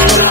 Hola.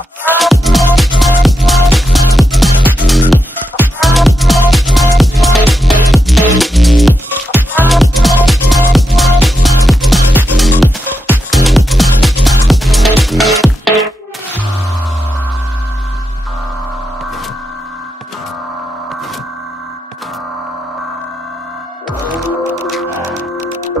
Each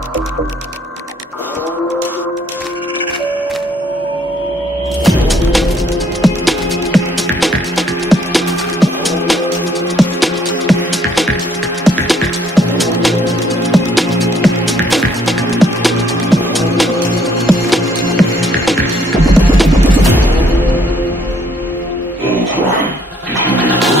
one